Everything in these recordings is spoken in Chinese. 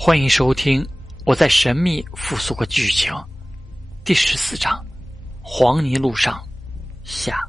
欢迎收听《我在神秘复苏过剧情》第十四章《黄泥路上》下。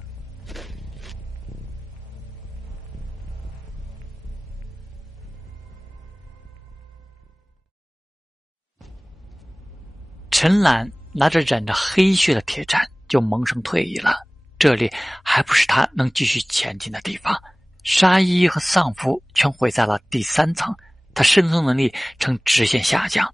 陈岚拿着染着黑血的铁铲，就萌生退意了。这里还不是他能继续前进的地方。纱衣和丧服全毁在了第三层。他生存能力呈直线下降，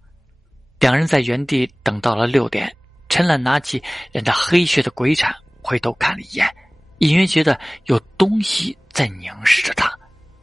两人在原地等到了六点。陈岚拿起染着黑血的鬼铲，回头看了一眼，隐约觉得有东西在凝视着他。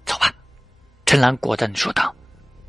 走吧，陈岚果断的说道。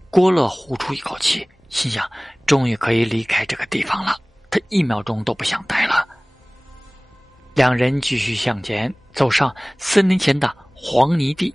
郭乐呼出一口气，心想：终于可以离开这个地方了。他一秒钟都不想待了。两人继续向前，走上森林前的黄泥地。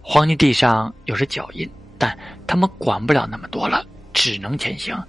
黄泥地上有着脚印。但他们管不了那么多了，只能前行。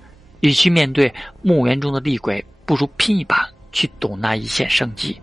与其面对墓园中的厉鬼，不如拼一把去赌那一线生机。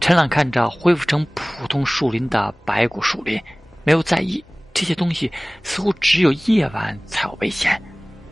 陈朗看着恢复成普通树林的白骨树林，没有在意这些东西，似乎只有夜晚才有危险。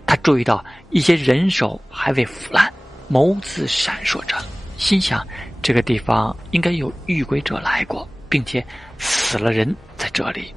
他注意到一些人手还未腐烂，眸子闪烁着，心想这个地方应该有遇鬼者来过，并且死了人在这里。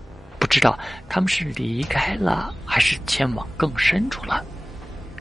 知道他们是离开了，还是前往更深处了。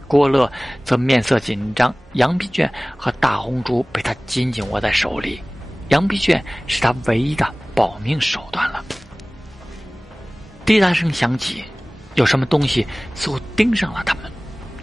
郭乐则面色紧张，羊皮卷和大红烛被他紧紧握在手里。羊皮卷是他唯一的保命手段了。滴答声响起，有什么东西似乎盯上了他们。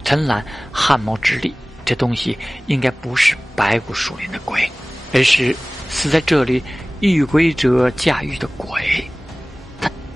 陈岚汗毛直立，这东西应该不是白骨树林的鬼，而是死在这里遇鬼者驾驭的鬼。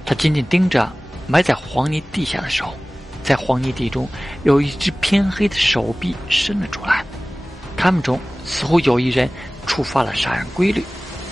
他紧紧盯着埋在黄泥地下的手，在黄泥地中有一只偏黑的手臂伸了出来。他们中似乎有一人触发了杀人规律。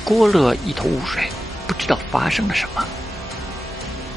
郭乐一头雾水，不知道发生了什么。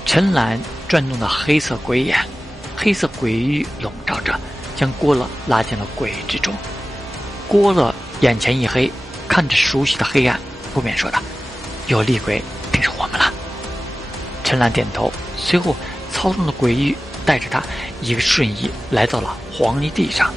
陈岚转动的黑色鬼眼，黑色鬼域笼罩着，将郭乐拉进了鬼之中。郭乐眼前一黑，看着熟悉的黑暗，不免说道：“有厉鬼盯着我们了。”陈岚点头，随后操纵的鬼域带着他一个瞬移来到了黄泥地上。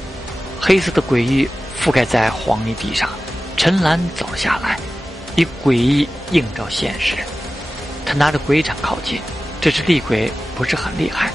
黑色的鬼域覆盖在黄泥地上，陈岚走了下来，以鬼域映照现实。他拿着鬼铲靠近，这只厉鬼不是很厉害，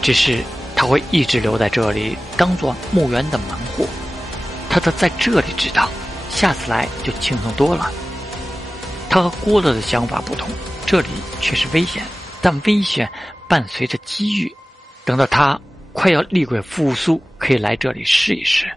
只是他会一直留在这里，当做墓园的门户。他的在这里知道，下次来就轻松多了。他和郭乐的想法不同。这里却是危险，但危险伴随着机遇。等到他快要厉鬼复苏，可以来这里试一试。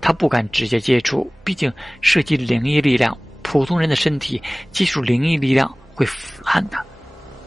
他不敢直接接触，毕竟涉及灵异力量，普通人的身体接触灵异力量会腐烂的。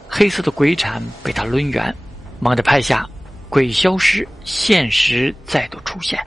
黑色的鬼铲被他抡圆，猛地拍下，鬼消失，现实再度出现。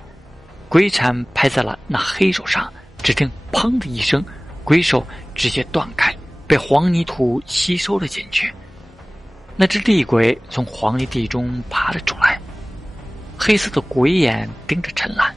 鬼铲拍在了那黑手上，只听“砰”的一声，鬼手直接断开。被黄泥土吸收了进去，那只厉鬼从黄泥地中爬了出来，黑色的鬼眼盯着陈岚。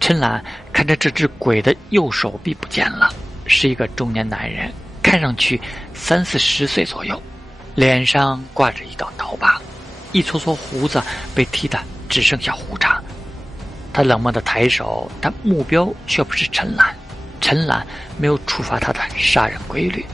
陈岚看着这只鬼的右手臂不见了，是一个中年男人，看上去三四十岁左右，脸上挂着一道刀疤，一撮撮胡子被剃得只剩下胡茬。他冷漠的抬手，但目标却不是陈岚。陈岚没有触发他的杀人规律。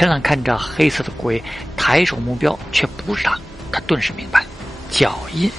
陈岚看着黑色的鬼，抬手目标却不是他，他顿时明白，脚印，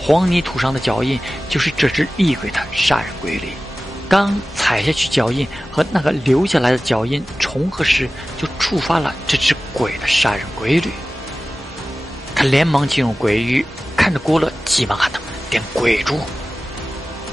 黄泥土上的脚印就是这只厉鬼的杀人规律。当踩下去脚印和那个留下来的脚印重合时，就触发了这只鬼的杀人规律。他连忙进入鬼域，看着郭乐，急忙喊道：“点鬼珠！”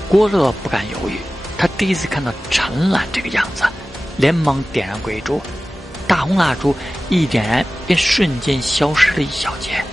郭乐不敢犹豫，他第一次看到陈岚这个样子，连忙点燃鬼珠。大红蜡烛一点燃，便瞬间消失了一小截。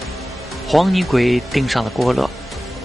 黄泥鬼盯上了郭乐，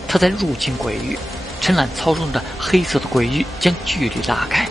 他在入侵鬼域。陈岚操纵着黑色的鬼域将距离拉开，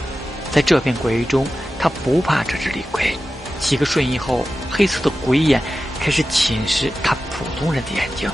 在这片鬼域中，他不怕这只厉鬼。几个瞬移后，黑色的鬼眼开始侵蚀他普通人的眼睛，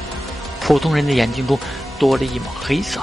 普通人的眼睛中多了一抹黑色。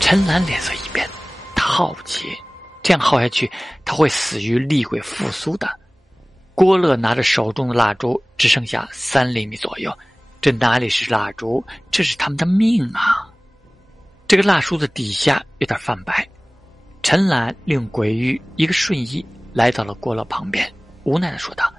陈岚脸色一变，他好奇，这样耗下去，他会死于厉鬼复苏的。郭乐拿着手中的蜡烛，只剩下三厘米左右，这哪里是蜡烛，这是他们的命啊！这个蜡烛的底下有点泛白。陈兰利用鬼域一个瞬移，来到了郭乐旁边，无奈的说道：“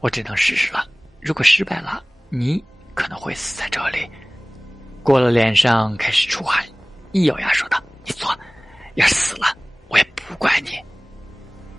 我只能试试了，如果失败了，你可能会死在这里。”郭乐脸上开始出汗，一咬牙说道：“你错，要是死了，我也不怪你。”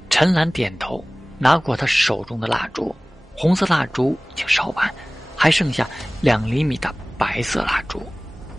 陈兰点头，拿过他手中的蜡烛，红色蜡烛已经烧完。还剩下两厘米的白色蜡烛，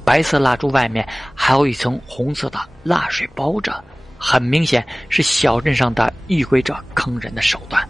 白色蜡烛外面还有一层红色的蜡水包着，很明显是小镇上的遇鬼者坑人的手段。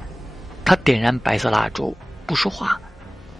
他点燃白色蜡烛，不说话。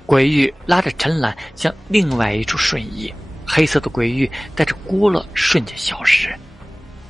鬼域拉着陈兰向另外一处瞬移，黑色的鬼域带着郭乐瞬间消失。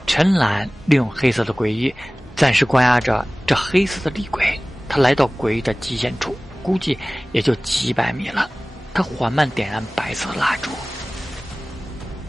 陈兰利用黑色的鬼域，暂时关押着这黑色的厉鬼。他来到鬼域的极限处。估计也就几百米了。他缓慢点燃白色蜡烛，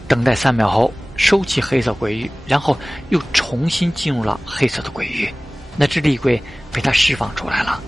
等待三秒后收起黑色鬼域，然后又重新进入了黑色的鬼域。那只厉鬼被他释放出来了。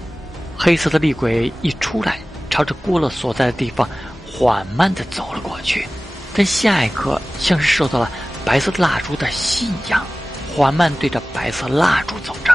黑色的厉鬼一出来，朝着郭乐所在的地方缓慢的走了过去。但下一刻，像是受到了白色蜡烛的信仰，缓慢对着白色蜡烛走着。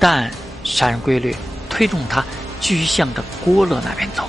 但杀人规律推动他。继续向着郭乐那边走，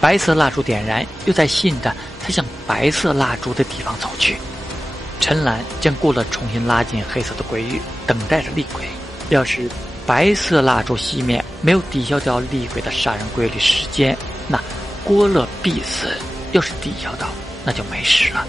白色蜡烛点燃，又在吸引着他向白色蜡烛的地方走去。陈兰将郭乐重新拉进黑色的鬼域，等待着厉鬼。要是白色蜡烛熄灭，没有抵消掉厉鬼的杀人规律时间，那郭乐必死；要是抵消到，那就没事了。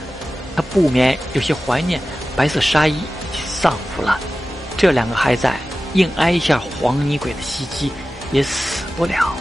他不免有些怀念白色纱衣丧夫了。这两个还在，硬挨一下黄泥鬼的袭击。也死不了。